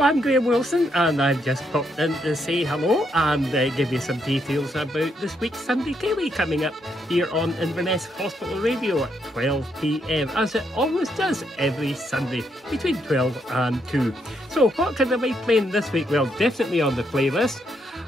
I'm Graham Wilson, and I've just popped in to say hello and uh, give you some details about this week's Sunday Ceilidh coming up here on Inverness Hospital Radio at 12 pm, as it always does every Sunday between 12 and 2. So, what can I be playing this week? Well, definitely on the playlist,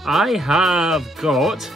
I have got.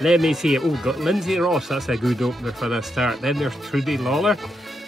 Let me see. Oh, got Lindsay Ross. That's a good opener for the start. Then there's Trudi Lalor.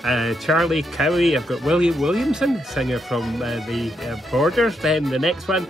Uh, Charlie Cowie, I've got William Williamson, singer from uh, the uh, Borders. Then the next one,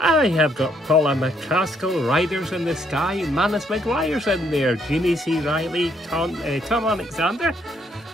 I have got Paula McCaskill, Riders in the Sky, Manus McGuire's in there, Jeannie C. Riley, Tom, uh, Tom Alexander.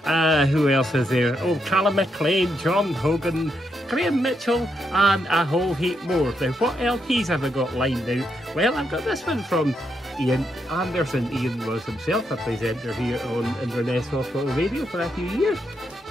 Uh, who else is there? Oh, Callum McLean, John Hogan, Graham Mitchell, and a whole heap more. Now, what LPs have I got lined out? Well, I've got this one from Ian Anderson. Ian was himself a presenter here on Hospital Radio for a few years.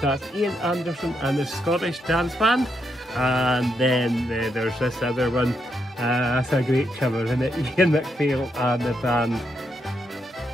So that's Ian Anderson and the Scottish Dance Band. And then uh, there's this other one. Uh, that's a great cover, isn't it? Iain MacPhail and the band.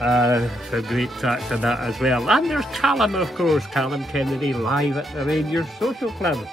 Uh, a great track to that as well. And there's Calum, of course, Calum Kennedy live at the Rangers Social Club.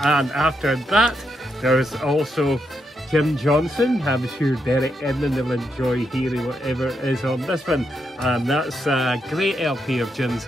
And after that, there's also Jim Johnstone. I'm sure Derek Edmond will enjoy hearing whatever is on this one. And that's a great LP of Jim's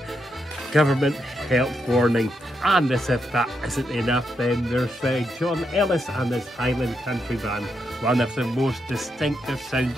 Government Health Warning. And as if that isn't enough, then there's uh, John Ellis and his Highland Country Band, one of the most distinctive sounds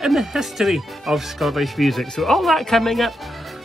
in the history of Scottish music. So all that coming up,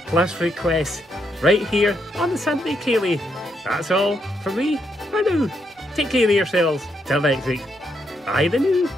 plus requests, right here on the Sunday Ceilidh. That's all from me for now. Take care of yourselves. Till next week. Bye the new.